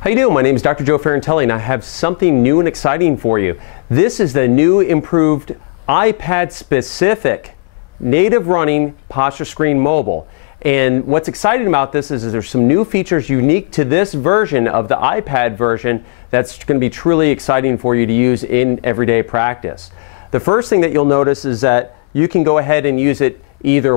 How you doing? My name is Dr. Joe Ferrantelli and I have something new and exciting for you. This is the new improved iPad specific native running PostureScreen Mobile. And what's exciting about this is, is there's some new features unique to this version of the iPad version that's going to be truly exciting for you to use in everyday practice. The first thing that you'll notice is that you can go ahead and use it either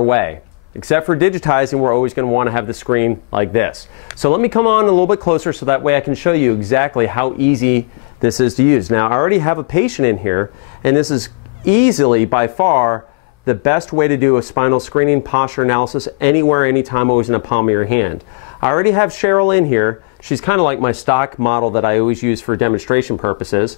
way. Except for digitizing, we're always going to want to have the screen like this. So let me come on a little bit closer so that way I can show you exactly how easy this is to use. Now I already have a patient in here and this is easily by far the best way to do a spinal screening posture analysis anywhere, anytime, always in the palm of your hand. I already have Cheryl in here. She's kind of like my stock model that I always use for demonstration purposes.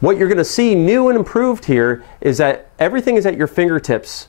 What you're going to see new and improved here is that everything is at your fingertips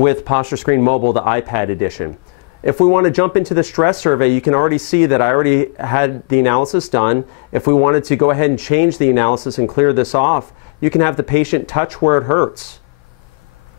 with PostureScreen Mobile, the iPad edition. If we want to jump into the stress survey, you can already see that I already had the analysis done. If we wanted to go ahead and change the analysis and clear this off, you can have the patient touch where it hurts.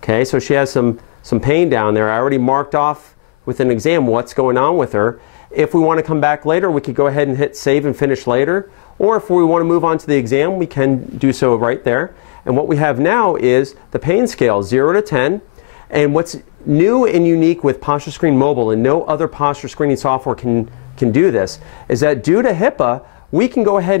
Okay, so she has some, some pain down there. I already marked off with an exam what's going on with her. If we want to come back later, we could go ahead and hit save and finish later. Or if we want to move on to the exam, we can do so right there. And what we have now is the pain scale, 0 to 10. And what's new and unique with PostureScreen Mobile, and no other posture screening software can, can do this, is that due to HIPAA, we can go ahead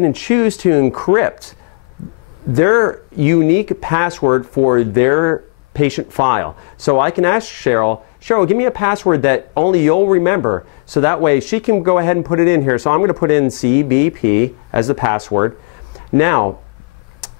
and choose to encrypt their unique password for their patient file. So I can ask Cheryl, Cheryl, give me a password that only you'll remember. So that way she can go ahead and put it in here. So I'm going to put in CBP as the password. Now,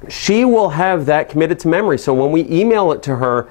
she will have that committed to memory. So when we email it to her,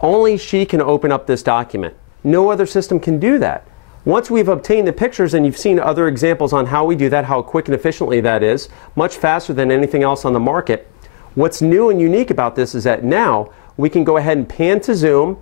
only she can open up this document. No other system can do that. Once we've obtained the pictures, and you've seen other examples on how we do that, how quick and efficiently that is, much faster than anything else on the market, what's new and unique about this is that now we can go ahead and pan to zoom,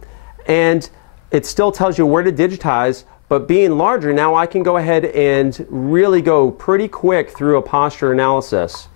and it still tells you where to digitize, but being larger, now I can go ahead and really go pretty quick through a posture analysis.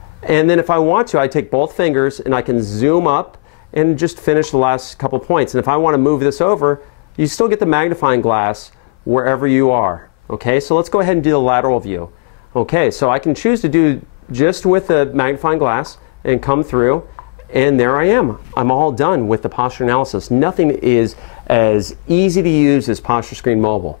And then if I want to, I take both fingers and I can zoom up and just finish the last couple points. And if I want to move this over, you still get the magnifying glass wherever you are. Okay, so let's go ahead and do the lateral view. Okay, so I can choose to do just with the magnifying glass and come through and there I am. I'm all done with the posture analysis. Nothing is as easy to use as PostureScreen Mobile.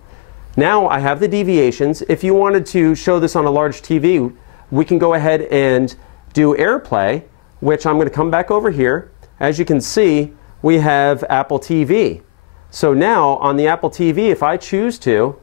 Now I have the deviations. If you wanted to show this on a large TV, we can go ahead and do AirPlay, which I'm going to come back over here. As you can see, we have Apple TV. So now on the Apple TV, if I choose to,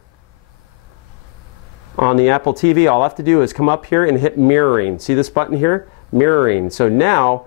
on the Apple TV, all I have to do is come up here and hit mirroring. See this button here? Mirroring. So now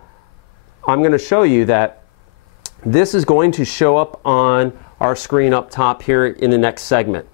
I'm going to show you that this is going to show up on our screen up top here in the next segment.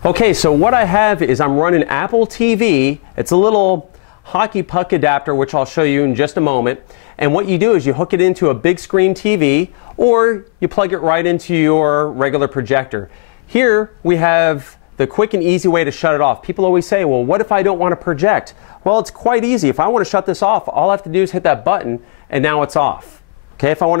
Okay, so what I have is I'm running Apple TV. It's a little hockey puck adapter, which I'll show you in just a moment. And what you do is you hook it into a big screen TV or you plug it right into your regular projector. Here we have the quick and easy way to shut it off. People always say, well, what if I don't want to project? Well, it's quite easy. If I want to shut this off, all I have to do is hit that button and now it's off. Okay, if I want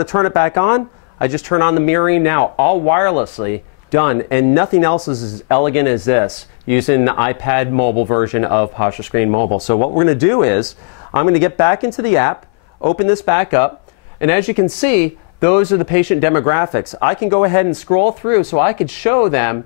to turn it back on, I just turn on the mirroring now, all wirelessly done, and nothing else is as elegant as this using the iPad mobile version of PostureScreen Mobile. So what we're going to do is I'm going to get back into the app, open this back up, and as you can see, those are the patient demographics. I can go ahead and scroll through so I could show them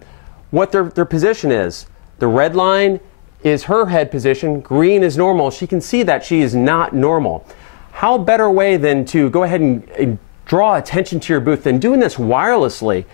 what their, their position is. The red line is her head position, green is normal, she can see that she is not normal. How better way than to go ahead and, and draw attention to your booth than doing this wirelessly?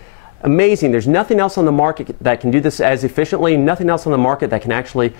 Amazing. There's nothing else on the market that can do this as efficiently, nothing else on the market that can actually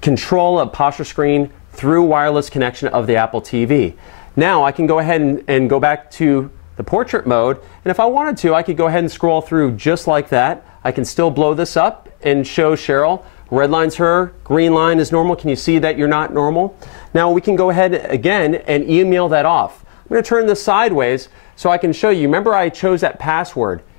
control a posture screen through wireless connection of the Apple TV. Now I can go ahead and, and go back to the portrait mode, and if I wanted to, I could go ahead and scroll through just like that. I can still blow this up and show Cheryl Red line's her, green line is normal. Can you see that you're not normal? Now we can go ahead again and email that off. I'm going to turn this sideways so I can show you. Remember I chose that password.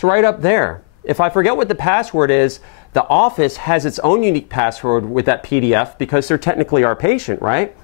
It's right up there. If I forget what the password is, the office has its own unique password with that PDF because they're technically our patient, right?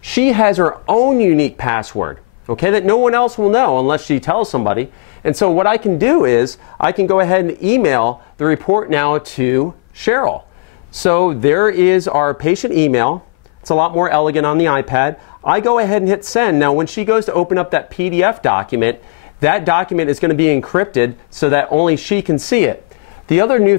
She has her own unique password, okay, that no one else will know unless she tells somebody. And so what I can do is I can go ahead and email the report now to Cheryl. So there is our patient email. It's a lot more elegant on the iPad. I go ahead and hit send. Now, when she goes to open up that PDF document, that document is going to be encrypted so that only she can see it. The other new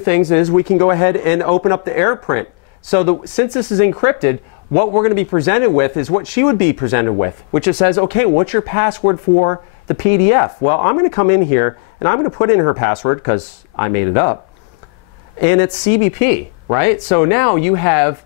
things is we can go ahead and open up the AirPrint. So the, since this is encrypted, what we're going to be presented with is what she would be presented with, which it says, okay, what's your password for the PDF? Well, I'm going to come in here and I'm going to put in her password because I made it up. And it's CBP, right? So now you have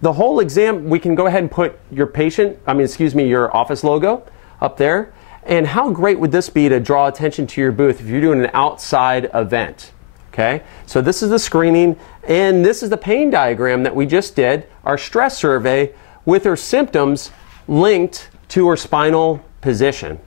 the whole exam. We can go ahead and put your patient, I mean, excuse me, your office logo up there. And how great would this be to draw attention to your booth if you're doing an outside event? Okay, so this is the screening, and this is the pain diagram that we just did, our stress survey with her symptoms linked to her spinal position.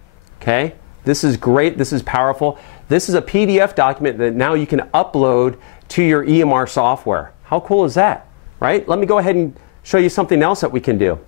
Okay, this is great, this is powerful. This is a PDF document that now you can upload to your EMR software. How cool is that, right? Let me go ahead and show you something else that we can do.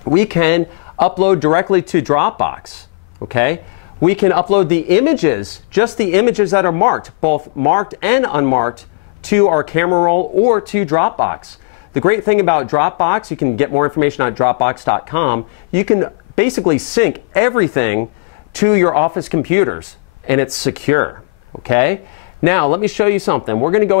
We can upload directly to Dropbox okay? We can upload the images, just the images that are marked, both marked and unmarked, to our camera roll or to Dropbox. The great thing about Dropbox, you can get more information on dropbox.com. You can basically sync everything to your office computers and it's secure, okay? Now, let me show you something. We're going to go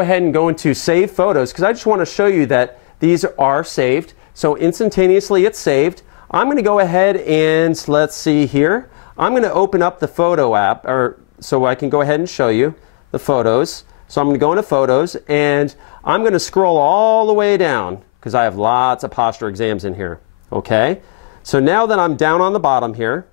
ahead and go into save photos because I just want to show you that these are saved. So instantaneously it's saved. I'm going to go ahead and let's see here. I'm going to open up the photo app or so I can go ahead and show you the photos. So I'm going to go into photos and I'm going to scroll all the way down because I have lots of posture exams in here. Okay. So now that I'm down on the bottom here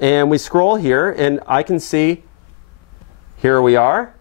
and we scroll here and I can see here we are.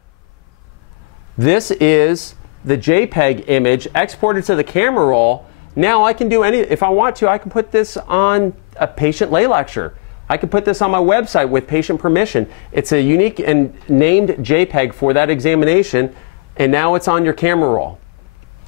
This is the JPEG image exported to the camera roll. Now I can do any, if I want to, I can put this on a patient lay lecture. I could put this on my website with patient permission. It's a unique and named JPEG for that examination, and now it's on your camera roll.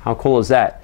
How cool is that?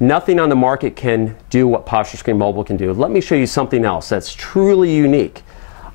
Nothing on the market can do what PostureScreen Mobile can do. Let me show you something else that's truly unique.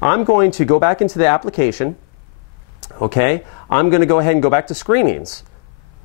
I'm going to go back into the application. Okay, I'm going to go ahead and go back to screenings.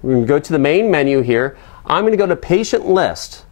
We're to go to the main menu here. I'm going to go to patient list.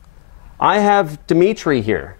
I have Dimitri here.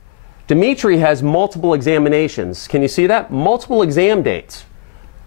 Dimitri has multiple examinations. Can you see that? Multiple exam dates.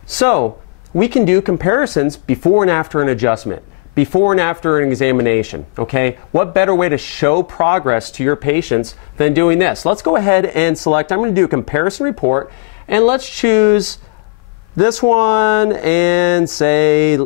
So we can do comparisons before and after an adjustment, before and after an examination. Okay, what better way to show progress to your patients than doing this? Let's go ahead and select. I'm going to do a comparison report, and let's choose this one and say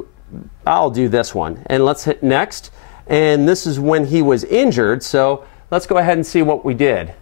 I'll do this one, and let's hit next. And this is when he was injured. So let's go ahead and see what we did.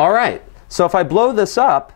All right, so if I blow this up,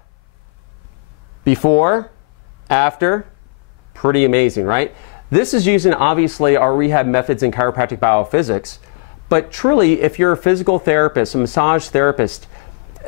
before, after, pretty amazing, right? This is using obviously our rehab methods in chiropractic biophysics, but truly, if you're a physical therapist, a massage therapist,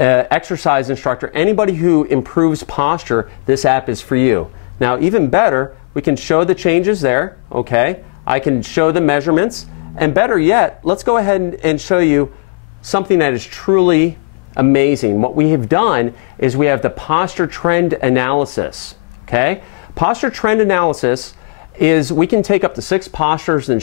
uh, exercise instructor, anybody who improves posture, this app is for you. Now, even better, we can show the changes there, okay? I can show the measurements, and better yet, let's go ahead and, and show you something that is truly amazing. What we have done is we have the posture trend analysis. Okay? Posture trend analysis is we can take up to six postures and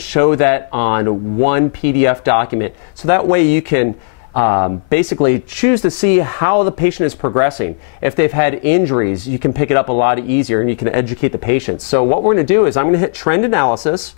show that on one PDF document. So that way you can um, basically choose to see how the patient is progressing. If they've had injuries, you can pick it up a lot easier and you can educate the patient. So what we're going to do is I'm going to hit trend analysis.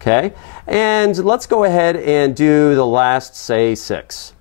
Okay? And let's go ahead and do the last, say, six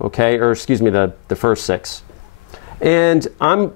okay, or excuse me, the, the first six. And I'm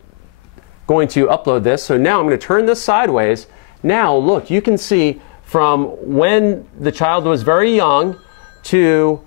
going to upload this. So now I'm going to turn this sideways. Now look, you can see from when the child was very young to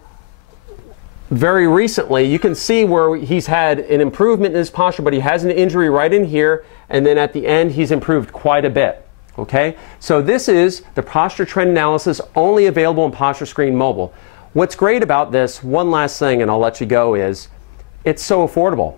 very recently, you can see where he's had an improvement in his posture, but he has an injury right in here, and then at the end, he's improved quite a bit. Okay, so this is the posture trend analysis only available in PostureScreen Mobile. What's great about this, one last thing, and I'll let you go, is it's so affordable.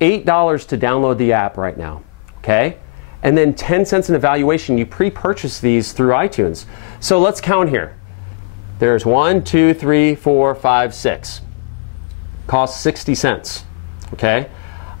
$8 to download the app right now, okay? And then 10 cents in evaluation. You pre purchase these through iTunes. So let's count here. There's one, two, three, four, five, six. Costs 60 cents, okay?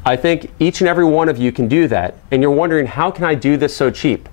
I think each and every one of you can do that. And you're wondering, how can I do this so cheap?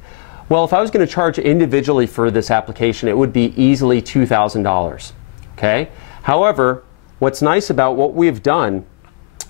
Well, if I was going to charge individually for this application, it would be easily $2,000. Okay? However, what's nice about what we've done,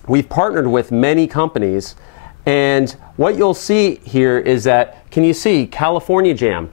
we've partnered with many companies, and what you'll see here is that, can you see California Jam?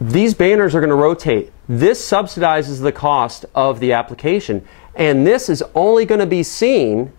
These banners are going to rotate. This subsidizes the cost of the application, and this is only going to be seen,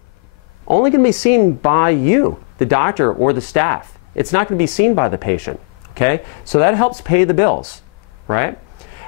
only going to be seen by you, the doctor or the staff. It's not going to be seen by the patient. Okay? So that helps pay the bills, right?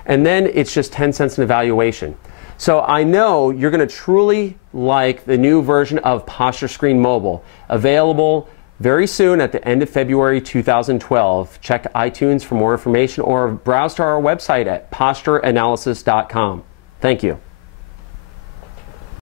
And then it's just 10 cents an evaluation. So I know you're going to truly like the new version of PostureScreen Mobile, available very soon at the end of February 2012. Check iTunes for more information or browse to our website at postureanalysis.com. Thank you.